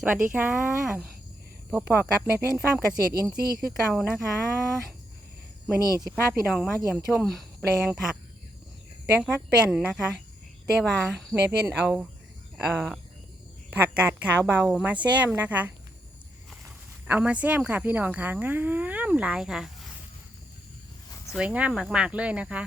สวัสดีค่ะพบพอกับแม่เพ่นฟาร์มเกษตรอินทรีย์คือเก่านะคะเมื่อนี้สิพาพี่น้องมาเยี่ยมชม แปลงผัก แปลงผักเป็นนะคะแต่ว่าแม่เพ่นเอาเอ่อผักกาดขาวเบามาแซมนะคะ เอามาแซมค่ะ พี่น้องค่ะงามหลายค่ะ สวยงามมากๆเลยนะคะ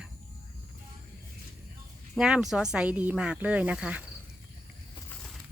งามสอใสดีมากเลยนะคะ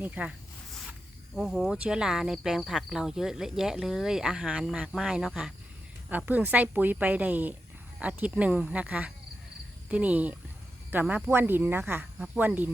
นี่ค่ะ โอ้โห เชื้อราในแปลงผักเราเยอะแยะเลย อาหารมากมายเนาะค่ะเอ่อเพิ่งใส่ปุ๋ยไปได้อาทิตย์หนึ่งนะคะ ที่นี่ก็มาพ่วนดินนะคะมาพ่วนดิน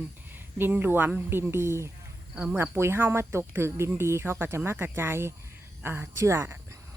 ดินหลวมดินดีเมื่อปุ๋ยเฮ้ามาตกถึกดินดี เขาก็จะมากระจายเชื้อ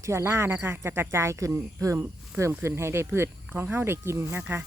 เชื้อรานะคะ จะกระจายขึ้นเพิ่มเพิ่มขึ้นให้ได้พืชของเฮ้าได้กินนะคะ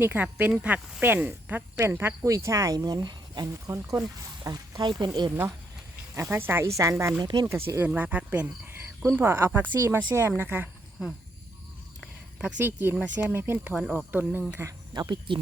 นี่ค่ะเป็นผักเป็นผักเป็นผักกุ้ยช่ายเหมือนอันคนคนๆไทยเพื่อนเอิ่นเนาะ ภาษาอีสานบ้านแม่เพ่นกสิเอื่นว่าพักเป็น คุณพ่อเอาผักซี่มาแซมนะคะผักซี่จีนมาแซมแม่เพ่นถอนออกต้นหนึ่งค่ะ เอาไปกิน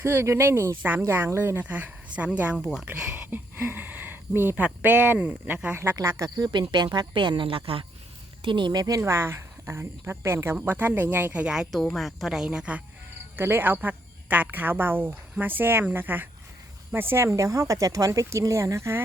คืออยู่ในหนีสามอย่างเลยนะคะสามอย่างบวกเลย มีผักแป้นนะคะหลักๆ ก็คือเป็นแปลงผักแป้นนั่นแหละค่ะ ที่นี่แม่เพ่นว่าอ่าผักแป้นกับว่าท่านใดใหญ่ขยายตัวมากเท่าใดนะคะ ก็เลยเอาผักกาดขาวเบามาแซมนะคะ มาแซมเดี๋ยวเฮาก็จะถอนไปกินแล้วนะคะ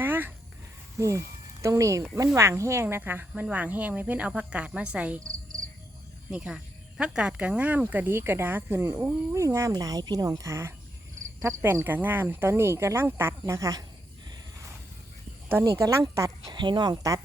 นี่ ตรงนี้มันหว่างแห้งนะคะ มันหว่างแห้งไม่เพิ่อนเอาผักกาดมาใส่ นี่ค่ะผักกาดกะง่ามกระดีกระดาขึ้นอุ้ยง่ามหลายพี่น้องค่ะผักแป้นกะง่าม ตอนนี้กำลังตัดนะคะ ตอนนี้กำลังตัดให้น้องตัด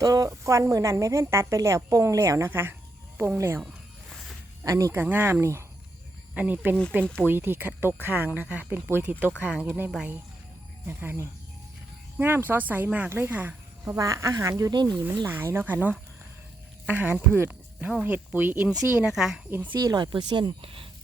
ตัวก่อนมือนั้นไม่เพิ่อนตัดไปแล้วปงแล้วนะคะปงแล้ว อันนี้กะง่ามนี่ อันนี้เป็นเป็นปุ๋ยที่ตกค้างนะคะ เป็นปุ๋ยที่ตกค้างอยู่ในใบนะคะนี่งามซอใสมากเลยค่ะ เพราะว่าอาหารอยู่ในหนีมันหลายเนาะค่ะเนาะอาหารผืดเท่าเห็ดปุ๋ยอินซี่นะคะ อินซี่ร้อยเปอร์เซ็น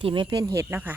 ที่ไม่เพ่นเห็ดเนาะคะ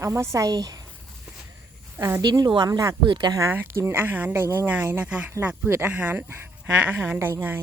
เอามาใส่ดินหลวมหลากผืดก็หากินอาหารได้ง่าย ๆนะคะ หลากผืดอาหารหาอาหารได้ง่าย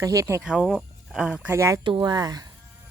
ก็เฮ็ดให้เขาเขยายตัว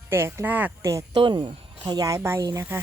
แตกรากแตกต้นขยายใบนะคะ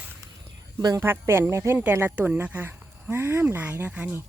เบิงพักเปลี่ยนแม่เพ่นแต่ละต้นนะคะงามหลายนะคะนี่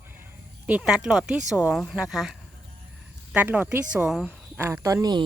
นี่ตัดหลอดที่สองนะคะ ตัดหลอดที่สองอ่าตอนนี้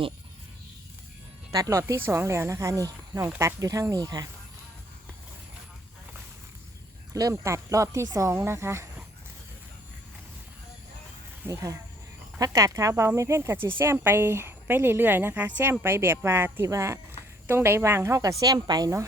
ตัดหลอดที่สองแล้วนะคะนี่น้องตัดอยู่ทั้งนี้ค่ะ เริ่มตัดรอบที่สองนะคะนี่ค่ะผักกาดขาวเบาไม่เพ่นกับสีแซมไปไปเรื่อยๆนะคะแซมไปแบบว่าที่ว่า ตรงใดวางเขากับแซมไปเนาะ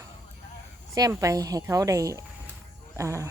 แซมไปให้เขาได้อ่า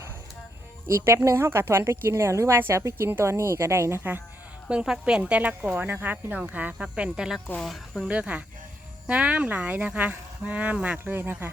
อีกแป๊บหนึ่งเขากับถอนไปกินแล้ว หรือว่าจะเอาไปกินตัวนี้ก็ได้นะคะเบิ่งพักเป็นแต่ละกอนะคะ พี่น้องคะพักเป็นแต่ละกอเบิ่งเด้อค่ะงามหลายนะคะงามมากเลยนะคะ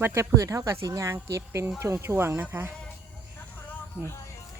วัชพืชเท่ากับสียางเก็บเป็นช่วงๆนะคะ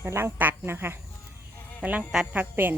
กำลังตัดนะคะกำลังตัดพักเป็น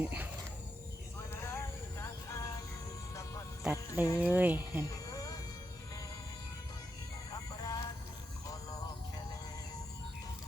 ตัดเลย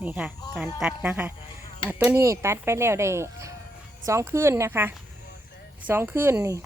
นี่ค่ะ การตัดนะคะะตัวนี้ตัดไปแล้วได้สองคืนนะคะสองคืนนี่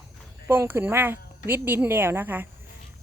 โป่งขึ้นมาวิดดินแล้วนะคะ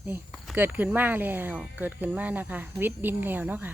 นี่เกิดขึ้นมาแล้ว เกิดขึ้นมานะคะ วิดดินแล้วเนาะค่ะ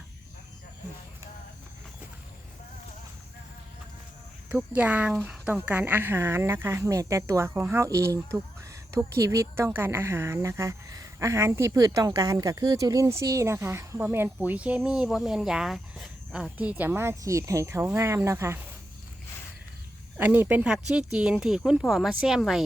ทุกอย่างต้องการอาหารนะคะแม้แต่ตัวของเฮาเองทุก ทุกชีวิตต้องการอาหารนะคะ อาหารที่พืชต้องการก็คือจุลินทรีย์นะคะบ่แมนปุ๋ยเคมีบ่แมนยาที่จะมาฉีดให้เขางามนะคะ อันนี้เป็นผักชีจีนที่คุณพ่อมาแซมไว้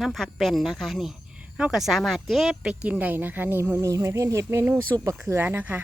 น้ำผักเป็นนะคะนี่เขาก็สามารถเก็บไปกินได้นะคะ นี่มือนี้ไม่เพ่นเห็ดเมนูซุปบะเขือนะคะ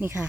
นี่ค่ะ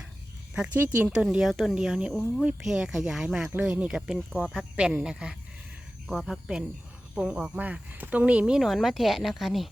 ผักชีจีนต้นเดียวต้นเดียวนี่โอ้ยแพร่ขยายมากเลย นี่ก็เป็นกอผักเป็นนะคะ กอผักเป็น ปรุงออกมา ตรงนี้มีหนอนมาแทะนะคะนี่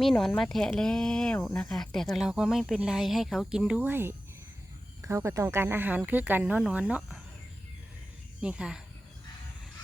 มีหนอนมาแทะแล้วนะคะ แต่กเราก็ไม่เป็นไรให้เขากินด้วย เขาก็ต้องการอาหารคือกันเนาะนอนเนาะนี่ค่ะ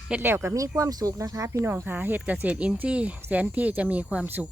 เห็ดแล้วก็มีความสุขนะคะ พี่น้องคะเห็ดเกษตรอินทรีย์แสนที่จะมีความสุข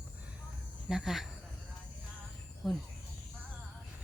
นะคะคุณ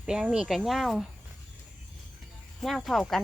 แปลงนี่กับเง่าเง่าเท่ากัน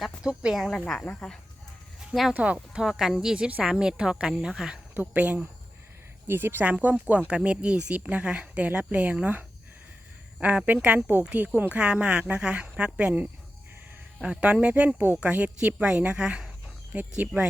กับทุกแปลงนั่นแหละนะคะ เงาวทอทอกันยี่สิบสามเมตรทอกันเนาะคะทุกแปลงยี่สิบสามความกว้างกับเมตรยี่สิบนะคะ แต่ละแปลงเนาะอ่าเป็นการปลูกที่คุ้มค่ามากนะคะพักเป็นอ่อตอนแม่เพ่นปลูกกับเฮ็ดคลิปไว้นะคะเฮ็ดคลิปไว้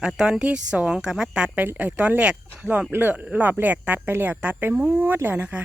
อ่อตอนที่สองกับมาตัดไปเอ่อตอนแรกรอบเลือรอบแรกตัดไปแล้วตัดไปหมดแล้วนะคะ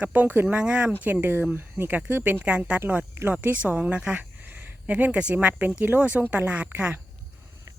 กระโปรงขึ้นมางามเช่นเดิม นี่ก็คือเป็นการตัดหลอดรอบที่สองนะคะแม่เพ่นกับสีมัดเป็นกิโลส่งตลาดค่ะ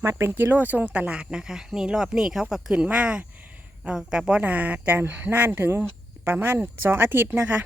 มัดเป็นกิโลส่งตลาดนะคะ นี่รอบนี้เขาก็ขึ้นมาเอ่อกับบอนาจะน่านถึงประมาณสองอาทิตย์นะคะ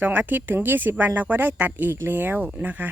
สองอาทิตย์ถึงยี่สิบวันเราก็ได้ตัดอีกแล้วนะคะ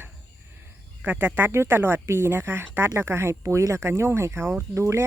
ก็จะตัดอยู่ตลอดปีนะคะ ตัดแล้วก็ให้ปุ๋ยแล้วก็ย่งให้เขาดูแล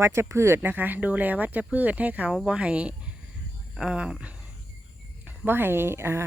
วัชพืชนะคะ ดูแลวัชพืชให้เขาบ่ให้บ่ให้อ่า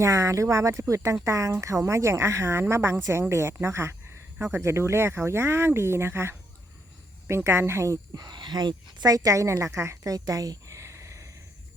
หญ้าหรือว่าวัชพืชต่างๆ เขามาแย่งอาหารมาบังแสงแดดเนาะค่ะ เขาก็จะดูแลเขาย่างดีนะคะ เป็นการให้ให้ใส่ใจนั่นแหละค่ะใส่ใจ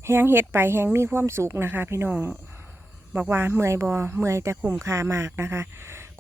แหงเฮ็ดไปแหงมีความสุขนะคะ พี่น้อง บอกว่าเมื่อยบอเมื่อยแต่คุ้มค่ามากนะคะ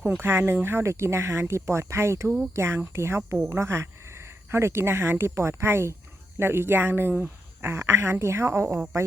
คุ้มค่าหนึ่งเฮาได้กินอาหารที่ปลอดภัยทุกอย่างที่เฮาปลูกเนาะค่ะเฮาได้กินอาหารที่ปลอดภัย แล้วอีกอย่างหนึ่งอาหารที่เฮาเอาออกไป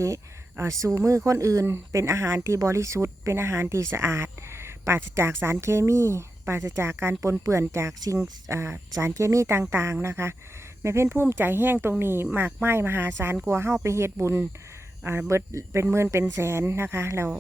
สู่มือคนอื่น เป็นอาหารที่บริสุทธิ์ เป็นอาหารที่สะอาด ปราศจากสารเคมี ปราศจากการปนเปื้อนจากสิ่งสารเคมีต่างๆนะคะแม่เพ่นภูมิใจแห้งตรงนี้มากไม้มหาศาลกลัวเฮาไปเฮ็ดบุญเบิดเป็นหมื่นเป็นแสนนะคะแล้ว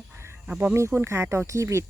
บ่มีคุณค่าต่อชีวิต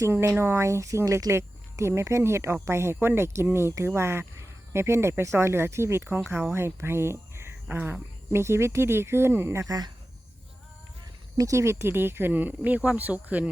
สิ่งน้อยๆสิ่งเล็กๆ ที่แม่เพ่นเฮ็ดออกไปให้คนได้กินนี่ถือว่าแม่เพ่นได้ไปซอยเหลือชีวิตของเขาให้ให้มีชีวิตที่ดีขึ้นนะคะ มีชีวิตที่ดีขึ้น มีความสุขขึ้น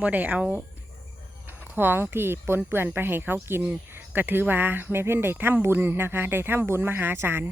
บ่ได้เอา ของที่ปนเปื้อนไปให้เขากินก็ถือว่าแม่เพ่นได้ทำบุญนะคะ ได้ทำบุญมหาศาล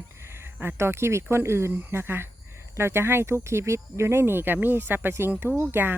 ต่อชีวิตคนอื่นนะคะ เราจะให้ทุกชีวิตอยู่ในนี่กับมีสรรพสิ่งทุกอย่าง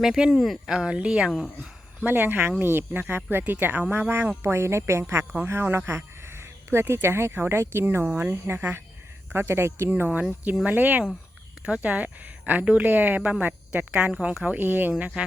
แม่เพ่นเเลี้ยงมแมลงหางหนีบนะคะ เพื่อที่จะเอามาว่างปล่อยในแปลงผักของเฮาเนาะค่ะ เพื่อที่จะให้เขาได้กินนอนนะคะ เขาจะได้กินนอนกินมแมลงเขาจะดูแลบำบัดจัดการของเขาเองนะคะ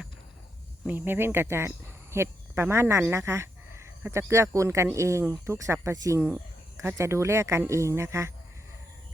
นี่แม่เพ่นก็จะเห็ดประมาณนั้นนะคะ เขาจะเกื้อกูลกันเอง ทุกสรรพสิ่ง เขาจะดูแลกันเองนะคะ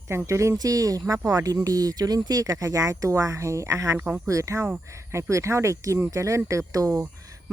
จังจุลินทรีย์มะพร้าวดินดี จุลินทรีย์ก็ขยายตัว ให้อาหารของผืชเท่า ให้ผืชเท่าได้กินจะเริ่เติบโต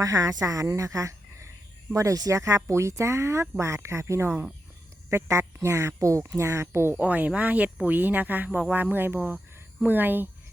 มหาศาลนะคะบ่ได้เสียค่าปุ๋ยจักบาทค่ะพี่น้อง ไปตัดหญ้าปลูกหญ้าปลูกอ้อยมาเฮ็ดปุ๋ยนะคะ บอกว่าเมื่อยบ่เมื่อย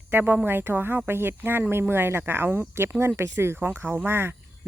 แต่บ่เมื่อยทอเฮาไปเฮ็ดงานไม่เมื่อยแล้วก็เอาเก็บเงินไปซื้อของเขามา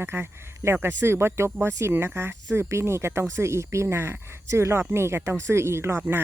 นะคะ แล้วก็ซื้อบ่จบบ่สิ้นนะคะซื้อปีนี้ก็ต้องซื้ออีกปีหน้าซื้อรอบนี้ก็ต้องซื้ออีกรอบหน้า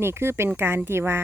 นี่คือเป็นการที่ว่า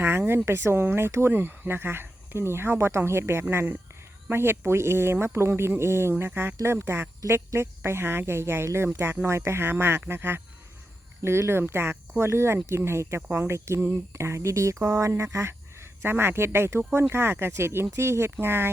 หาเงินไปส่งในทุนนะคะ ที่นี่เฮาบ่ต้องเฮ็ดแบบนั้นมาเฮ็ดปุ๋ยเองมาปรุงดินเองนะคะ เริ่มจากเล็กๆไปหาใหญ่ ๆ เริ่มจากน้อยไปหามากนะคะหรือเริ่มจากขั้วเลื่อนกินให้เจ้าของได้กินดีๆก่อนนะคะ สามารถเฮ็ดได้ทุกคนค่ะเกษตรอินทรีย์เฮ็ดง่าย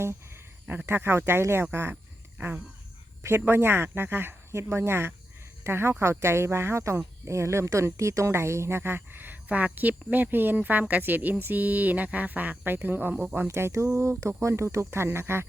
ถ้าเข้าใจแล้วก็เฮ็ดบ่ยากนะคะเฮ็ดบ่ยาก ถ้าเฮาเข้าใจว่าเฮาต้องเริ่มต้นที่ตรงใดนะคะ ฝากคลิปแม่เพนฟาร์มเกษตรอินทรีย์นะคะ ฝากไปถึงอมอกอมใจทุกทุกคนทุกทุกท่านนะคะ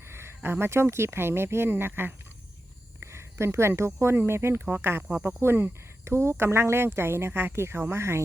มาชมคลิปให้แม่เพนนะคะ เพื่อนๆทุกคนแม่เพนขอกราบขอพระคุณทุกกำลังแรงใจนะคะ ที่เขามาให้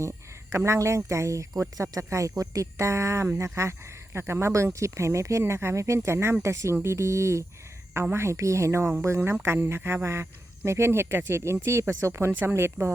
กำลังแรงใจกดซับสไครต์กดติดตามนะคะ แล้วก็มาเบิงคลิปให้แม่เพ่นนะคะแม่เพ่นจะนำแต่สิ่งดีๆ เอามาให้พี่ให้น้องเบิงน้ำกันนะคะ ว่าแม่เพ่นเฮ็ดเกษตรอินทรีย์ประสบผลสำเร็จบอ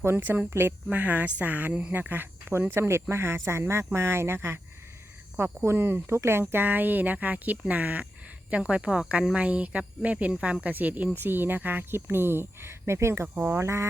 ผลสำเร็จมหาศาลนะคะ ผลสำเร็จมหาศาลมากมายนะคะ ขอบคุณทุกแรงใจนะคะ คลิปหนาจังคอยพอกันไหมกับแม่เพ่นฟาร์มเกษตรอินทรีย์นะคะ คลิปนี้ แม่เพ่นก็ขอลา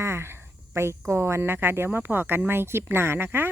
ไปก่อนนะคะ เดี๋ยวมาพอกันไหมคลิปหนานะคะ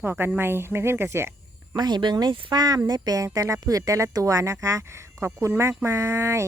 พอกันไหมแม่เพ่นกระเสียมาให้เบิงในฟาร์มในแปลงแต่ละพืชแต่ละตัวนะคะ ขอบคุณมากมาย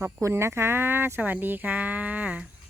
ขอบคุณนะคะ สวัสดีค่ะ